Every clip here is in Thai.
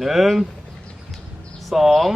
หนึ่งสอง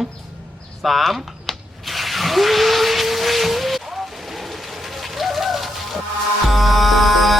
สาม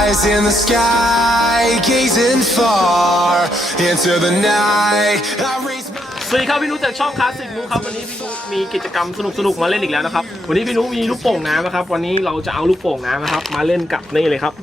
Eyes in the sky, gazing far into the night. I raise my สวัสดีครับพี่นุจากช่องคลาสสิกนุครับวันนี้พี่นุมีกิจกรรมสนุกๆมาเล่นอีกแล้วนะครับวันนี้พี่นุมีลูกโป่งน้ำนะครับ วันนี้เราจะเอาลูกโป่งน้ำนะครับ มาเล่นกับนี่เลยครับ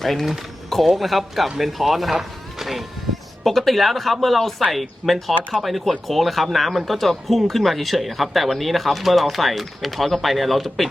เป็นโค้กนะครับกับเมนทอสนะครับนี่ ปกติแล้วนะครับเมื่อเราใส่เมนทอสเข้าไปในขวดโค้กนะครับน้ำมันก็จะพุ่งขึ้นมาเฉยๆนะครับแต่วันนี้นะครับเมื่อเราใส่เมนทอสเข้าไปเนี่ยเราจะปิด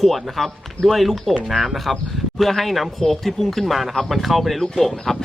ขวดนะครับด้วยลูกโป่งน้ำนะครับเพื่อให้น้ำโค้กที่พุ่งขึ้นมานะครับมันเข้าไปในลูกโป่งนะครับ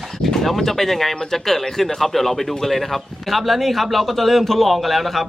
แล้วมันจะเป็นยังไงมันจะเกิดอะไรขึ้นนะครับ เดี๋ยวเราไปดูกันเลยนะครับครับและนี่ครับเราก็จะเริ่มทดลองกันแล้วนะครับ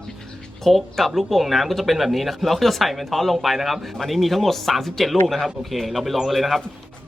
โค้กกับลูกโป่งน้ำก็จะเป็นแบบนี้นะเราก็จะใส่เมนทอสลงไปนะครับวันนี้มีทั้งหมด 37 ลูกนะครับโอเค เราไปลองกันเลยนะครับ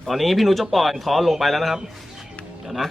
ตอนนี้พี่นุชจะปล่อยเมนทอสลงไปแล้วนะครับ เดี๋ยวนะ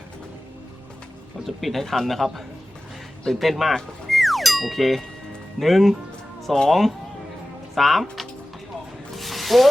เราจะปิดให้ทันนะครับ ตื่นเต้นมาก โอเคหนึ่งสองสามโอ้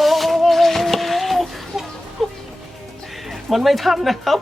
มันไม่ทันนะครับ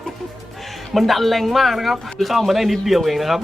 มันดันแรงมากนะครับ คือเข้ามาได้นิดเดียวเองนะครับ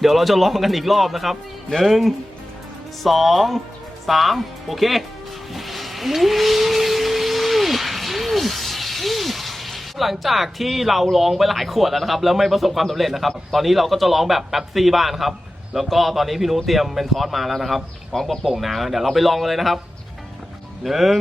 เดี๋ยวเราจะลองกันอีกรอบนะครับหนึ่งสองสามโอเค หลังจากที่เราลองไปหลายขวดแล้วนะครับแล้วไม่ประสบความสำเร็จนะครับ ตอนนี้เราก็จะลองแบบแป๊บซี่บ้างนครับ แล้วก็ตอนนี้พี่นุเตรียมเป็นทอสมาแล้วนะครับพร้อมกระโป่งน้ำเดี๋ยวเราไปลองกันเลยนะครับหนึ่ง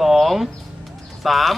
สองสาม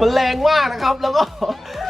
มันแรงมากนะครับ แล้วก็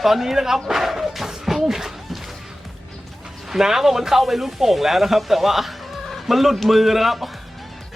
ตอนนี้นะครับ น้ำมันเข้าไปลูกโป่งแล้วนะครับ แต่ว่ามันหลุดมือนะครับ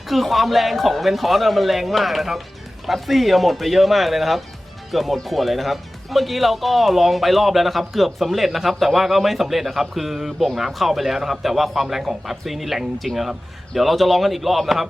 คือความแรงของเวนทอสอะมันแรงมากนะครับแป๊บซี่หมดไปเยอะมากเลยนะครับ เกือบหมดขวดเลยนะครับ เมื่อกี้เราก็ลองไปรอบแล้วนะครับ เกือบสำเร็จนะครับ แต่ว่าก็ไม่สำเร็จนะครับ คือบ่งน้ำเข้าไปแล้วนะครับ แต่ว่าความแรงของแป๊บซี่นี่แรงจริงๆนะครับ เดี๋ยวเราจะลองกันอีกรอบนะครับ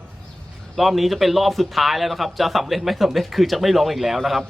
รอบนี้จะเป็นรอบสุดท้ายแล้วนะครับ จะสำเร็จไม่สำเร็จคือจะไม่ลองอีกแล้วนะครับ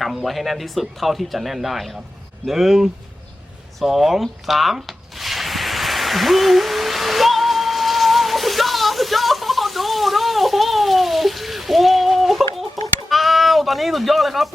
กำไว้ให้แน่นที่สุดเท่าที่จะแน่นได้นะครับหนึ่งสองสาม ว้าวสุดยอดสุดยอดดูดูโอ้โหโอ้โหอ้าวตอนนี้สุดยอดเลยครับ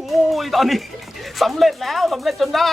อุ้ยตอนนี้สำเร็จแล้วสำเร็จจนได้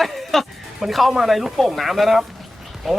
มันเข้ามาในลูกโป่งน้ำแล้วนะครับโอ้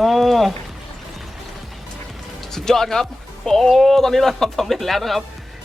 สุดยอดครับ โอ้ตอนนี้เราทำสำเร็จแล้วนะครับ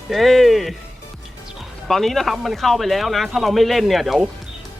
เย้ตอนนี้นะครับมันเข้าไปแล้วนะ ถ้าเราไม่เล่นเนี่ยเดี๋ยว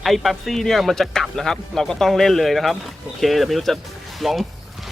ไอ้แป๊บซี่เนี่ยมันจะกลับนะครับ เราก็ต้องเล่นเลยนะครับ โอเคเดี๋ยวพี่นุชจะลอง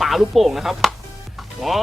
ป่าลูกโป่งนะครับอ๋อ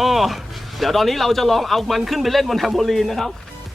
เดี๋ยวตอนนี้เราจะลองเอามันขึ้นไปเล่นบนแทมโพลีนนะครับ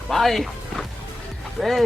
ไปเฮ้